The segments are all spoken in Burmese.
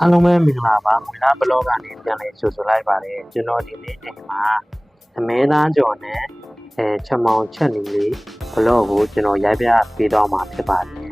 အားလုံးပဲမင်္ဂလာပါမွေလားဘလော့ကနေပြန်လည်ကြိုဆိုလိုက်ပါတယ်ကျွန်တော်ဒီနေ့အိမ်မှာအမဲသားကြော်နဲ့အဲချက်မောင်ချက်နီလေးဘလော့ကိုကျွန်တော်ရိုက်ပြပေးတော့မှာဖြစ်ပါတယ်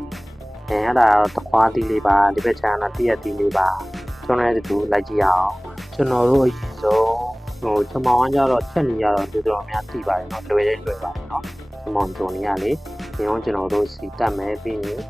အဲအဲ့ဒါတော့တခွားသီးလေးပါဒီဘက်ချမ်းကတည့်ရသီးလေးပါကျွန်တော်လည်းဒီလိုက်ကြည့်အောင်ကျွန်တော်တို့အရင်ဆုံးဟိုချက်မောင်ကကြတော့ချက်နီကတော့တော်တော်များသိပါတယ်เนาะလွယ်လေးလွယ်ပါတယ်เนาะချက်မောင်ကြော်နေရလေဒီတော့ကျွန်တော်တို့စီတက်မယ်ပြီးရင်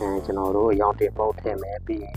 အဲကျွန်တော်တို့အရောင်တင်ပုတ်ထည့်မယ်ပြီးရင်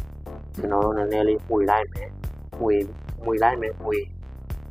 ကျွန်တော်တို့နည်းနည်းလေးမှွေလိုက်မယ်မှွေမှွေလိုက်မယ်မှွေ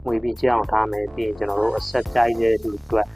မှွေပြီးကြအောင်ထားမယ်ပြီးရင်ကျွန်တော်တို့အဆက်ကြိုက်တဲ့လူအတွက်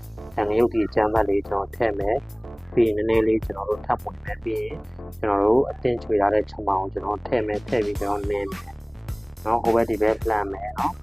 ငရုတ်ကြီးကျမ်းဘတ်လေးကျွန်တော်ထည့်မယ်ပြီးရင်နည်းနည်းလေးကျွန်တော်တို့ထပ်မှွေမယ်ပြီးရင်ကျွန်တော်တို့အတင်းချွေထားတဲ့ချက်မအောင်ကျွန်တော်ထည့်မယ်ထည့်ပြီးကျွန်တော်နင်းမယ်နော်ဟိုဘက်ဒီဘက်လှမ်းမယ်နော်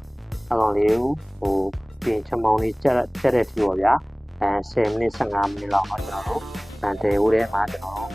အကောင်လေးကိုဟိုပြီးရင်ချက်မအောင်လေးချက်ချက်တဲ့ထီပေါ့ဗျာအဲ10မိနစ်15မိနစ်လောက်တော့ကျွန်တော်တို့အန်တယ်ဟိုထဲမှာကျွန်တော်တို့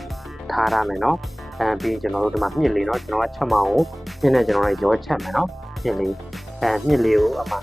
ထားရမယ်နော် အဲပြီးကျွန်တော်တို့ဒီမှာမြစ်လေးเนาะကျွန်တော်ကချက်မအောင်မြစ်နဲ့ကျွန်တော်တို့ရောချက်မယ်เนาะမြစ်လေးအဲမြစ်လေးကိုအမှ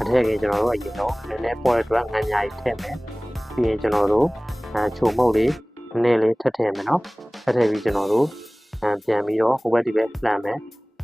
အထက်ကကျွန်တော်တို့အရင်တော့နည်းနည်းပေါ်တဲ့အတွက်ငံညာကြီးထည့်မယ်ပြီးရင်ကျွန်တော်တို့အဲချုံမုတ်လေးနည်းလေးထပ်ထည့်မယ်เนาะထပ်ထည့်ပြီးကျွန်တော်တို့အဲပြန်ပြီးတော့ဟိုဘက်ဒီဘက်လှမ်းမယ်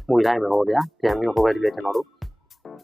မှုလိုက်မယ်ဟောဗျာပြန်ပြီးဟိုဘက်ဒီဘက်ကျွန်တော်တို့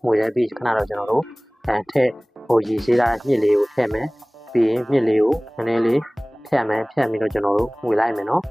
မှုရဲပြီးခဏတော့ကျွန်တော်တို့အဲထည့်ဟိုရေရှိတာမြစ်လေးကိုထည့်မယ်ပြီးရင်မြစ်လေးကိုနည်းနည်းလေးဖြတ်မယ်ဖြတ်ပြီးတော့ကျွန်တော်တို့မှုလိုက်မယ်เนาะ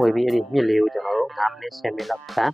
ဝေပြီးအဲ့ဒီမြစ်လေးကိုကျွန်တော်တို့9မိနစ်10မိနစ်လောက်ခန့်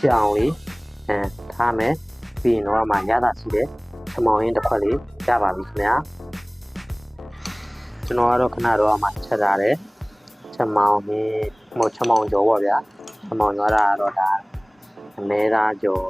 ကြအောင်လေးအဲထားမယ်ပြီးရင်တော့မှရတာရှိတဲ့ထမောင်ရင်းတစ်ခွက်လေးရပါပြီခင်ဗျာကျွန်တော်ကတော့ခဏတော့မှချက်ထားတယ်ချက်မောင်ရင်းဟိုချက်မောင်ကျော်ပေါ့ဗျာချက်မောင်ကျော်တာကတော့ဒါအမဲသားကျော်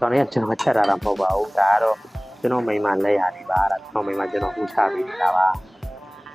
တော်နေ့ကကျွန်တော်ချက်ထားတာမဟုတ်ပါဘူးဒါကတော့ကျွန်တော်မိမလက်ရနေပါအဲ့ဒါကျွန်တော်မိမကျွန်တော်ဥချပေးနေတာပါ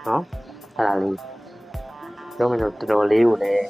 နော်အဲ့ဒါလေး ပြောမယ်ဆိုတော်တော်လေးကိုလည်း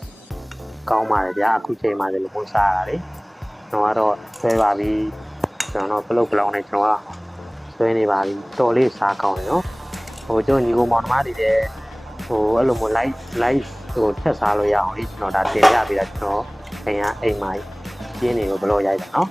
ကောင်းပါတယ်ဗျာအခုချိန်မှလည်းလို့ပို့စားရတာလေကျွန်တော်ကတော့ဆွဲပါပြီကျွန်တော်တော့ပလုတ်ပလောင်နဲ့ကျွန်တော်ကဆွဲနေပါပြီတော်လေးစားကောင်းတယ်နော်ဟိုကျွန်တော်ညီကိုမောင်နှမတွေလည်းဟိုအဲ့လိုမျိုး live live ဟိုထက်စားလို့ရအောင်လေကျွန်တော်ဒါတင်ရပြီလားကျွန်တော်အိမ်ကအိမ်မိုင်းပြင်းနေကိုဘလို့ရိုက်တာနော်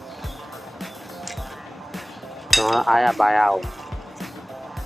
ကျွန်တော်အားရပါရအောင်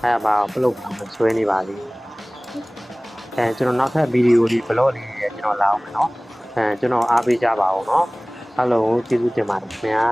အားရပါအောင်ပလုတ်ပလောင်နဲ့ဆွဲနေပါပြီ အဲကျွန်တော်နောက်ထပ်ဗီဒီယိုလေးဘလော့လေးတွေကျွန်တော်လာအောင်မယ်နော်အဲကျွန်တော်အားပေးကြပါဦးနော်အားလုံးကျေးဇူးတင်ပါတယ်ခင်ဗျာ